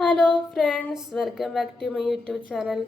Hello friends welcome back to my YouTube channel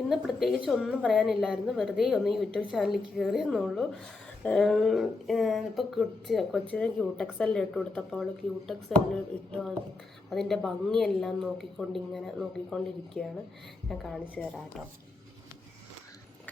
ഇന്ന് പ്രത്യേകിച്ച് ഒന്നും പറയാനില്ലായിരുന്നു. വെറുതെ ഒന്ന് യൂട്യൂബ് ചാനലിലേക്ക് കയറി എന്നുള്ളൂ ഇപ്പോൾ കൊച്ചി കൊച്ചിന് ക്യൂടെക്സ് എല്ലാം ഇട്ട് കൊടുത്തപ്പോൾ അവൾ ക്യൂടെക്സ് എല്ലാം ഇട്ട് അതിന്റെ ഭംഗിയെല്ലാം നോക്കിക്കൊണ്ട് ഇങ്ങനെ നോക്കിക്കൊണ്ടിരിക്കുകയാണ്. ഞാൻ കാണിച്ചു തരാം കേട്ടോ.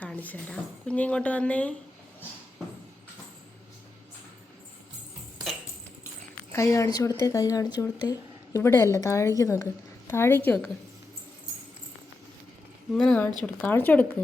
കാണിച്ചു തരാം. കുഞ്ഞിങ്ങോട്ട് വന്നേ. കൈ കാണിച്ചു കൊടുത്തേ കൈ കാണിച്ചു കൊടുത്തേ. ഇവിടെയല്ല താഴേക്ക് നോക്ക്. താഴേക്ക് വെക്ക് ഇങ്ങനെ കാണിച്ചു കൊടുക്ക് കാണിച്ചു കൊടുക്ക്.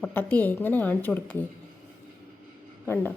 പൊട്ടത്തിയെ ഇങ്ങനെ കാണിച്ചു കൊടുക്ക്. കണ്ടോ?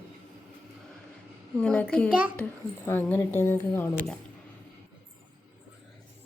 ഇങ്ങനെയൊക്കെ ഇട്ട് അങ്ങനെ ഇട്ടേ നിങ്ങൾക്ക് കാണൂല.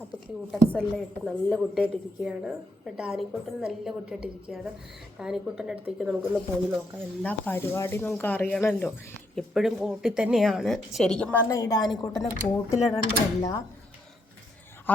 അപ്പോൾ ക്യൂട്ടക്സ് എല്ലാം ഇട്ട് നല്ല കുട്ടിയായിട്ടിരിക്കുകയാണ്. അപ്പോൾ ഡാനിക്കുട്ടൻ നല്ല കുട്ടിയായിട്ടിരിക്കുകയാണ്. ഡാനിക്കുട്ടന്റെ അടുത്തേക്ക് നമുക്കൊന്ന് പോയി നോക്കാം. എന്താ പരിപാടി നമുക്ക് അറിയണമല്ലോ. എപ്പോഴും കൂട്ടിൽ തന്നെയാണ്. ശരിക്കും പറഞ്ഞാൽ ഈ ഡാനിക്കുട്ടനെ കൂട്ടിലിടേണ്ടതല്ല.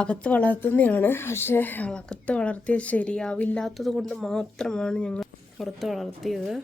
അകത്ത് വളർത്തുന്നതാണ് പക്ഷേ അകത്ത് വളർത്തിയത് ശരിയാവില്ലാത്തത് കൊണ്ട് മാത്രമാണ് ഞങ്ങൾ പുറത്ത് വളർത്തിയത്.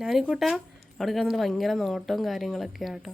ഡാനിക്കുട്ട അവിടെ കിടന്നിട്ട് ഭയങ്കര നോട്ടവും കാര്യങ്ങളൊക്കെ ആട്ടോ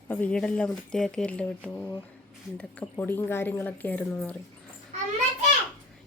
അപ്പോൾ വീടെല്ലാം വൃത്തിയാക്കിയല്ലോ കേട്ടോ എന്തൊക്കെ പൊടിയും കാര്യങ്ങളൊക്കെ ആയിരുന്നു എന്ന് പറയും.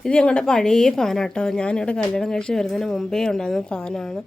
ഇത് ഞങ്ങളുടെ പഴയ ഫാനാട്ടോ. ഞാനിവിടെ കല്യാണം കഴിച്ച് വരുന്നതിന് മുമ്പേ ഉണ്ടായിരുന്ന ഫാനാണ്.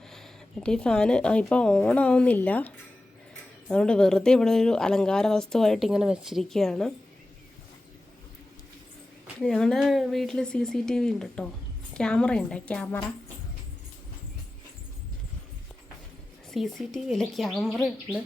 മറ്റേ ഈ ഫാന് ഇപ്പോൾ ഓണാവുന്നില്ല. അതുകൊണ്ട് വെറുതെ ഇവിടെ ഒരു അലങ്കാര വസ്തുവായിട്ട് ഇങ്ങനെ വെച്ചിരിക്കുകയാണ്. ഞങ്ങളുടെ വീട്ടിൽ സി സി ടി വി ഉണ്ട് കേട്ടോ ക്യാമറ ഉണ്ട്? ക്യാമറ. സി സി ടി വിയിലെ ക്യാമറ ഉണ്ട്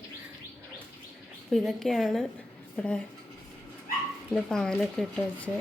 അപ്പോൾ ഇതൊക്കെയാണ് ഇവിടെ പിന്നെ ഫാനൊക്കെ ഇട്ട് വെച്ച്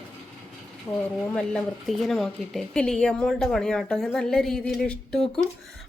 റൂമെല്ലാം വൃത്തിഹീനമാക്കിയിട്ടേ. ലിയമ്മോളുടെ പണിയാട്ടോ. ഞാൻ നല്ല രീതിയിൽ ഇഷ്ടം വെക്കും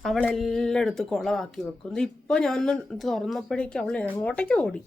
അവളെല്ലാം എടുത്ത് കുളമാക്കി വെക്കും. ഇപ്പോൾ ഞാൻ തുറന്നപ്പോഴേക്കും അവൾ അങ്ങോട്ടേക്ക് ഓടി.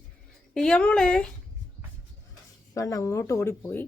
ലിയമ്മോളെ പണ്ട് അങ്ങോട്ട് ഓടിപ്പോയി.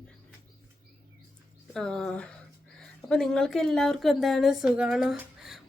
അപ്പോൾ നിങ്ങൾക്ക് എല്ലാവർക്കും എന്താണ് സുഖമാണ്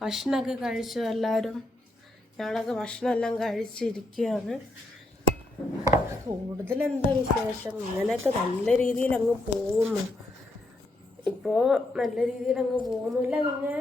ഭക്ഷണമൊക്കെ കഴിച്ചു എല്ലാവരും? ഞങ്ങളൊക്കെ ഭക്ഷണമെല്ലാം കഴിച്ചിരിക്കുകയാണ്. കൂടുതൽ എന്താ വിശേഷം? ഇങ്ങനെയൊക്കെ നല്ല രീതിയിൽ അങ്ങ് പോകുന്നു. ഇപ്പോൾ നല്ല രീതിയിൽ അങ്ങ് പോകുന്നില്ല പിന്നെ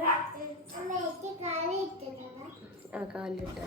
ആ കാലിലിട്ട്.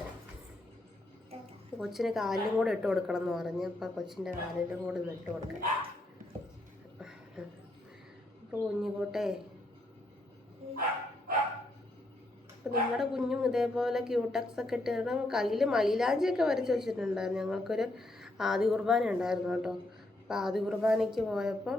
കൊച്ചിന് കാലിലും കൂടെ ഇട്ട് കൊടുക്കണം എന്ന് പറഞ്ഞു. അപ്പം കൊച്ചിന്റെ കാലിലും കൂടെ ഒന്ന് ഇട്ട് കൊടുക്കാം. അപ്പോൾ കുഞ്ഞിക്കോട്ടെ. നിങ്ങളുടെ കുഞ്ഞും ഇതേപോലെ ക്യൂട്ടക്സ് ഒക്കെ ഇട്ട് കാരണം കയ്യിൽ മൈലാഞ്ചിയൊക്കെ വരച്ച് വെച്ചിട്ടുണ്ടായിരുന്നു. ഞങ്ങൾക്കൊരു ആദ്യ കുർബാന ഉണ്ടായിരുന്നു കേട്ടോ. അപ്പോൾ ആദ്യ കുർബാനയ്ക്ക് പോയപ്പം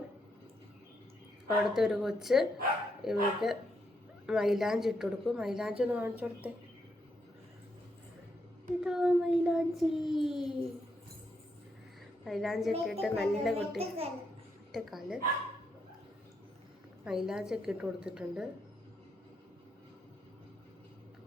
അവിടുത്തെ ഒരു കൊച്ച് ഇവർക്ക് മൈലാഞ്ചി ഇട്ട് കൊടുക്കും മൈലാഞ്ചി ഒന്ന് കാണിച്ചു കൊടുത്തേ. ഇതാ മൈലാഞ്ചി. മൈലാഞ്ചി ഒക്കെ ഇട്ട് നല്ല കുട്ടി ഒറ്റക്കാൽ മൈലാഞ്ചി ഒക്കെ ഇട്ട് കൊടുത്തിട്ടുണ്ട്.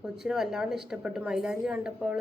കൊച്ചിന് വല്ലാണ്ട് ഇഷ്ടപ്പെട്ടു. മൈലാഞ്ചി കണ്ടപ്പോൾ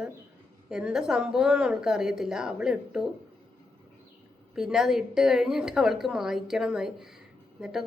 എന്താ സംഭവം? എന്ന് അവൾക്ക് അറിയത്തില്ല അവൾ ഇട്ടു. പിന്നെ അത് ഇട്ട് കഴിഞ്ഞിട്ട് അവൾക്ക് മായ്ക്കണം എന്നായി എന്നിട്ട്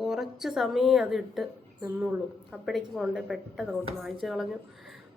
കുറച്ച് സമയം അത് ഇട്ട് നിന്നുള്ളൂ. അപ്പോഴേക്കും കൊണ്ട് പെട്ടെന്ന് അങ്ങോട്ട് മായ്ച്ചു കളഞ്ഞു.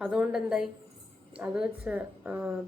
അതുകൊണ്ട് എന്തായി? അത്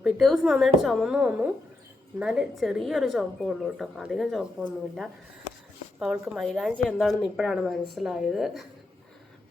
പിറ്റേ ദിവസം നന്നായിട്ട് ചുമന്നു വന്നു. എന്നാൽ ചെറിയൊരു ചുമപ്പുള്ളൂ കേട്ടോ. അധികം ചുമപ്പൊന്നുമില്ല അപ്പോൾ അവൾക്ക് മൈലാഞ്ചി എന്താണെന്ന് ഇപ്പോഴാണ് മനസ്സിലായത്.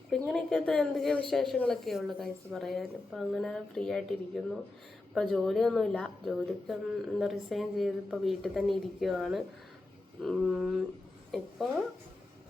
അപ്പം ഇങ്ങനെയൊക്കെ എന്തൊക്കെ വിശേഷങ്ങളൊക്കെ ഉള്ളു കൈസ് പറയാൻ. ഇപ്പം അങ്ങനെ ഫ്രീ ആയിട്ടിരിക്കുന്നു. ഇപ്പം ജോലിയൊന്നുമില്ല. ജോലിക്ക് എന്താ റിസൈൻ ചെയ്ത് ഇപ്പോൾ വീട്ടിൽ തന്നെ ഇരിക്കുകയാണ് ഇപ്പോൾ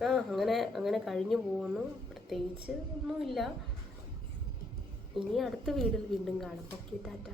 ആ അങ്ങനെ അങ്ങനെ കഴിഞ്ഞു പോകുന്നു. പ്രത്യേകിച്ച് ഒന്നുമില്ല. ഇനി അടുത്ത വീഡിയോയിൽ വീണ്ടും കാണാം. Okay tata.